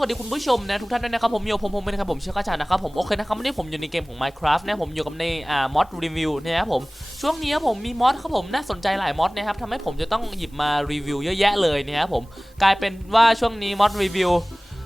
สวัสดีคุณผู้ชมนะทุกท่านด้วยนะครับผมโยผมผมเป็นะครับผมเชื่อกระจานะครับผมโอเคนะครับวันนี้ผมอยู่ในเกมของ Minecraft นะผมอยู่กับในอ่ามอดรีวิวนะครับผมช่วงนี้ครับผมมีมอดครับผมน่าสนใจหลายมอดนะครับทำให้ผมจะต้องหยิบมารีวิวเยอะแยะเลยนะครับผมกลายเป็นว่าช่วงนี้มอดรีวิว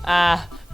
อ่า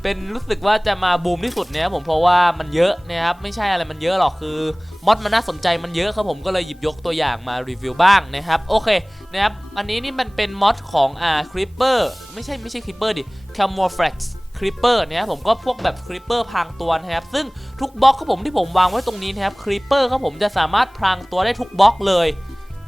เป็นรู้สึกว่าจะมาบูมที่สุดเนะครับผมเพราะว่ามันเยอะนะครับไม่ใช่อะไรมันเยอะหรอกคือมอดมันน่าสนใจมันเยอะครับผมก็เลยหยิบยกตัวอย่างมารีวิวบ้างนะครับโอเคนะครับอันนี้นี่มันเป็นมอดของอ่าคริปเปอร์ไม่ใช่ไม่ใช่คริปเปอร์ดิ camouflage creeper นะครับผมก็พวกแบบ creeper พรางตัวนะครับซึ่งทุกบล็อกครับผมที่ผมวางไว้ตรงนี้นะครับ creeper ครับผมจะสามารถพรางตัวได้ทุกบล็อกเลย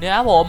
นะครับผม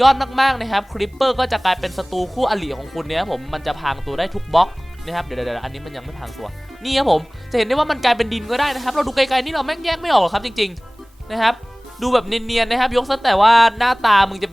ยอดมากๆนะครับ creeper ก็จะกลายเป็นศัตรูคู่อริของคุณเนี่ยครับผมมันจะพรางตัวได้ทุกบล็อก นะครับเดี๋ยวเดี๋ยวอันนี้มันยังไม่พรางตัว นี่ครับผมจะเห็นได้ว่ามันกลายเป็นดินก็ได้นะครับ เราดูไกลๆนี่เราแม่งแยกไม่ออกหรอกครับจริง ๆนะครับ ดูแบบเนียนๆนะครับ ยกซะแต่ว่าหน้าตามึงจะ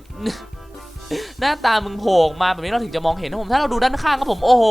หน้าตามึงโผล่มาแบบนี้เราถึงจะมองเห็นนะผมถ้าเราดูด้านข้างครับผมโอ้โห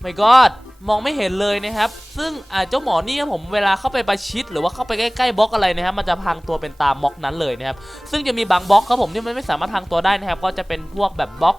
ไม่กอดมองไม่เห็นเลยนะครับ ซึ่งเจ้าหมอนี่ครับผมเวลาเข้าไปประชิด หรือว่าเข้าไปใกล้ๆบล็อกอะไรนะครับ มันจะพังตัวเป็นตามบล็อกนั้นเลยนะครับ ซึ่งจะมีบางบล็อกครับผมที่มันไม่สามารถพังตัวได้นะครับ ก็จะเป็นพวกแบบบล็อก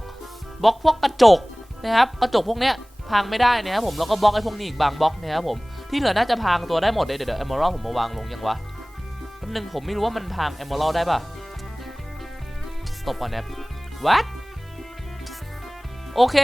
บล็อกพวกกระจก นะครับกระจกพวกเนี้ยพังไม่ได้นะครับผมแล้วก็บล็อกไอ้พวกนี้อีกบางบล็อกนะครับผมที่เหลือน่าจะพังตัวได้หมดเลยเดี๋ยวเดี๋ยวเอมอรัลผมมาวางลงยังวะแป๊บนึงผมไม่รู้ว่ามันพังเอมอรัลได้ป่ะสต็อปก่อนนะ what โอเค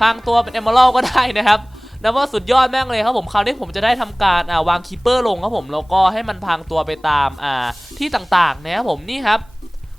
พังตัวเป็นเอมอรัลก็ได้นะครับนับว่าสุดยอดแม่งเลยครับผมคราวนี้ผมจะได้ทำการอ่าวางคีเปอร์ลงครับผมแล้วก็ให้มันพังตัวไปตามอ่าที่ต่างๆนะครับผมนี่ครับ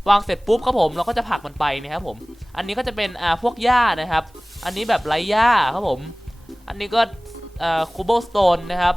วางเสร็จปุ๊บครับผมเราก็จะผลักมันไปนะครับผม อันนี้ก็จะเป็นอ่าพวกหญ้านะครับ อันนี้แบบไร้หญ้าครับผม อันนี้ก็อ่าคูโบสโตนนะครับ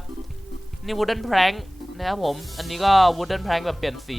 นี่วูดเดนแพรงนะครับผม อันนี้ก็วูดเดนแพรงแบบเปลี่ยนสี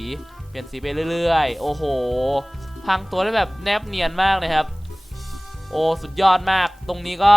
เปลี่ยนสีไปเรื่อยๆ โอ้โห พังตัวได้แบบแนบเนียนมากเลยครับ โอ้สุดยอดมาก ตรงนี้ก็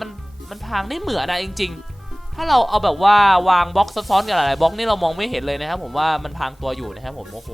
มันมันพังได้เหมือนนะจริง ๆถ้าเราเอาแบบว่าวางบล็อกซ้อนๆกันหลายๆบล็อกนี่เรามองไม่เห็นเลยนะครับ ผมว่ามันพังตัวอยู่นะครับผมโอ้โห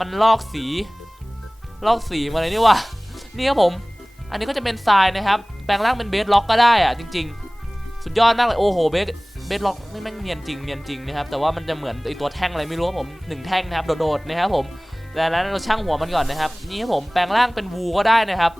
มันลอกสี ลอกสีมาเลยนี่ว่ะ นี่ครับผม อันนี้ก็จะเป็นทรายนะครับ แปลงร่างเป็นเบสล็อกก็ได้อะจริง ๆ สุดยอดมากเลยโอ้โหเบสเบสล็อกนี่แม่งเนียนจริงเนียนจริงนะครับ แต่ว่ามันจะเหมือนไอตัวแท่งอะไรไม่รู้ครับผมหนึ่งแท่งนะครับโดดๆนะครับผมแต่แล้วเราช่างหัวมันก่อนนะครับ นี่ครับผมแปลงร่างเป็นวูก็ได้นะครับ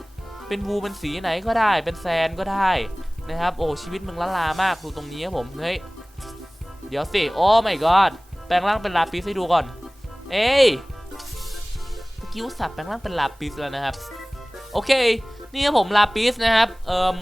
เป็นวูเป็นสีไหนก็ได้ เป็นแซนก็ได้นะครับ โอ้ชีวิตมึงละลามากดูตรงนี้ครับผมเฮ้ยเดี๋ยวสิโอ้ my god แปลงร่างเป็นลาปิสให้ดูก่อน เอ้ยกี้อุตส่าห์แปลงร่างเป็นลาปิสแล้วนะครับ โอเค นี่ครับผมลาปิสนะครับเอ่อ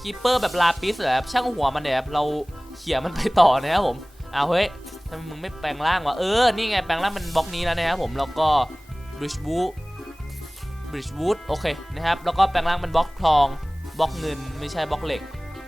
คีเปอร์แบบลาปิสเหรอครับช่างหัวมันเนี่ยเราเขี่ยมันไปต่อนะครับผมเอาวเฮ้ยทำไมมึงไม่แปลงร่างวะเออนี่ไงแปลงร่างเป็นบล็อกนี้แล้วนะครับผมแล้วก็บริชบูบริชบูโอเคนะครับแล้วก็แปลงร่างเป็นบล็อกทองบล็อกเงินไม่ใช่บล็อกเหล็ก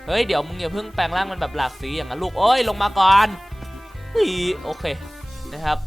เฮ้ยเดี๋ยวมึงอย่าเพิ่งแปลงร่างมันแบบหลากสีอย่างนั้นลูกเอ้ยลงมาก่อนเฮ้ยโอเคนะครับ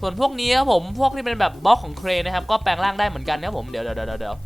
ส่วนพวกนี้ครับผมพวกที่เป็นแบบบล็อกของเครนนะครับก็แปลงร่างได้เหมือนกันนะครับผมเดี๋ยวเดี๋ยวเดี๋ยวเดี๋ยว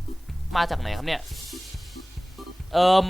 มาจากไหนครับเนี่ย เอิม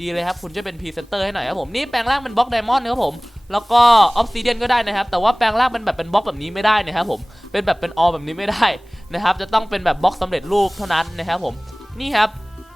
ดีเลยครับคุณช่วยเป็นพรีเซนเตอร์ให้หน่อยครับผมนี่แปลงร่างเป็นบล็อกไดมอนด์นะครับผมแล้วก็ออฟซิเดียนก็ได้นะครับ แต่ว่าแปลงร่างเป็นแบบเป็นบล็อกแบบนี้ไม่ได้นะครับผมเป็นแบบเป็นออแบบนี้ไม่ได้นะครับ จะต้องเป็นแบบบล็อกสำเร็จรูปเท่านั้นนะครับผมนี่ครับ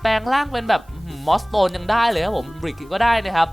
แปลงร่างเป็นแบบมอสโตนยังได้เลยครับผมบริกก็ได้นะครับ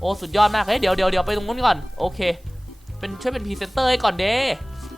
โอ้สุดยอดมากเฮ้ยเดี๋ยวเดี๋ยวเดี๋ยวไปตรงนู้นก่อนโอเค เป็นช่วยเป็นพรีเซนเตอร์ให้ก่อนเด้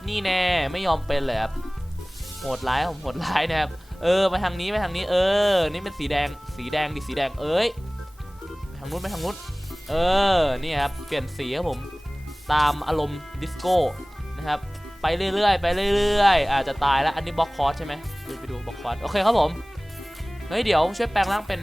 นี่แน่ไม่ยอมเป็นเลยครับโหดร้ายผมโหดร้ายนะครับ เออไปทางนี้ไปทางนี้ เออ นี่เป็นสีแดงสีแดงดิสีแดงเอ้ยทางนู้นไปทางนู้นเออนี่ครับเปลี่ยนสีครับผมตามอารมณ์ดิสโก้นะครับไปเรื่อยๆไปเรื่อยๆอาจจะตายแล้วอันนี้บล็อกคอร์สใช่ไหมดูไปดูบล็อกคอร์สโอเคครับผมเฮ้ยเดี๋ยวช่วยแปลงร่างเป็น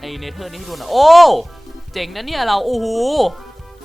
ไอเนเธอร์นี่ให้ดูหน่อยโอ้เจ๋งนะเนี่ยเราโอ้โห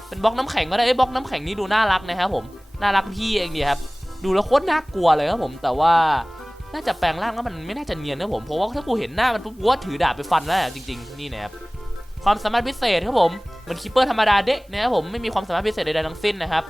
เป็นบล็อกน้ำแข็งก็ได้ไอ้บล็อกน้ำแข็งนี่ดูน่ารักนะครับผมน่ารักพี่เองดีครับดูแล้วโคตรน่ากลัวเลยครับผมแต่ว่า น่าจะแปลงร่างแล้วมันไม่น่าจะเนียนนะผมเพราะว่าถ้ากูเห็นหน้ามันปุ๊บกูว่าถือดาบไปฟันแล้วจริง ๆ นี่นะครับความสามารถพิเศษครับผมเหมือนคิปเปอร์ธรรมดาเดะนะครับผมไม่มีความสามารถพิเศษใดๆทั้งสิ้นนะครับ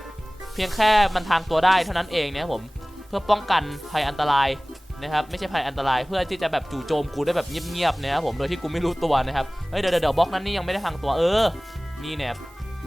เพียงแค่มันทางตัวได้เท่านั้นเองนะครับผมเพื่อป้องกันภัยอันตรายนะครับไม่ใช่ภัยอันตรายเพื่อที่จะแบบจู่โจมกูได้แบบเงียบๆนะครับผมโดยที่กูไม่รู้ตัวนะครับเฮ้ยเดี๋ยวเดี๋ยวบล็อกนั้นนี่ยังไม่ได้ทางตัวเออ นี่เนี่ย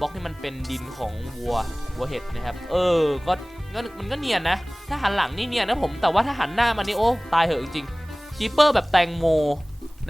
บล็อกที่มันเป็นดินของวัววัวเห็ดนะครับ เออ ก็ ก็มันก็เนียนนะ ถ้าหันหลังนี่เนียนนะผม แต่ว่าถ้าหันหน้ามานี่โอ้ตายเหอะจริงๆคีเปอร์แบบแตงโม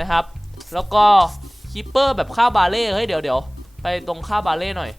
นะครับ แล้วก็คีเปอร์แบบข้าวบาเล่ เฮ้ยเดี๋ยวเดี๋ยวไปตรงข้าวบาเล่หน่อย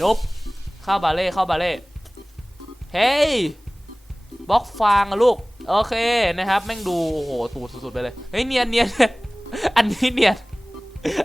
นบข้าวบาเล่ข้าวบาเล่ เฮ้ยบล็อกฟางลูก โอเคนะครับ แม่งดู โอ้โหตูดสุดๆไปเลย เฮ้ยเนียนเนียนอันนี้เนียน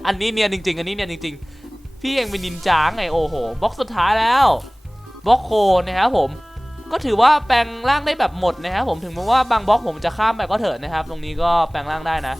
อันนี้เนียนจริงๆ อันนี้เนียนจริงๆ พี่เองเป็นนินจาไง โอ้โห บล็อกสุดท้ายแล้ว บล็อกโคนะครับผม ก็ถือว่าแปลงร่างได้แบบหมดนะครับผมถึงแม้ว่าบางบล็อกผมจะข้ามไปก็เถิดนะครับ ตรงนี้ก็แปลงร่างได้นะ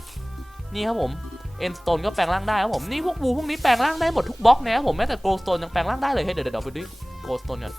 นี่ครับผมเอ็นสโตนก็แปลงร่างได้ครับผมนี่พวกบูพวกนี้แปลงร่างได้หมดทุกบล็อกนะครับผมแม้แต่โกลสโตนยังแปลงร่างได้เลยเฮ้ยเดี๋ยวเดี๋ยวไปดูโกลสโตนก่อน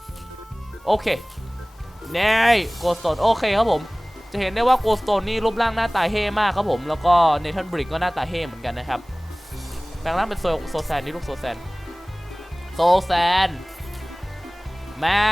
โอเคแน่โกลสโตนโอเคครับผม จะเห็นได้ว่าโกลสโตนนี่รูปร่างหน้าตาเฮ่มากครับผมแล้วก็เนทันบริกก็หน้าตาเฮ่เหมือนกันนะครับแปลงร่างเป็นโซโซแซนนี่ลูกโซแซนโซแซนไม่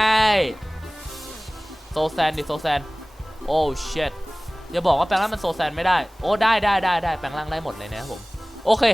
โซแซนดิโซแซนโอ้เชดอย่าบอกว่าแปลงร่างเป็นโซแซนไม่ได้ โอ้ได้ได้ได้ได้แปลงร่างได้หมดเลยนะครับผม โอเค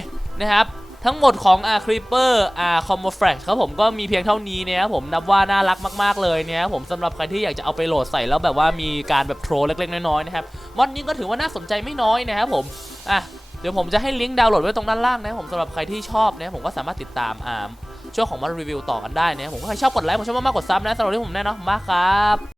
นะครับ ทั้งหมดของอาครีเปอร์อาคอมโบแฟรชครับผมก็มีเพียงเท่านี้นะครับผมนับว่าน่ารักมากๆเลยนะครับผมสำหรับใครที่อยากจะเอาไปโหลดใส่แล้วแบบว่ามีการแบบโทรเล็กๆน้อยๆนะครับมอดนี้ก็ถือว่าน่าสนใจไม่น้อยนะครับผมอะเดี๋ยวผมจะให้ลิงก์ดาวน์โหลดไว้ตรงด้านล่างนะครับผมสำหรับใครที่ชอบนะครับผมก็สามารถติดตามอ่าช่วงของมอดรีวิวต่อกันได้นะครับผมใครชอบกดไลค์ผมชอบมากๆกดซับนะสำหรับที่ผมแน่นอนมากครับ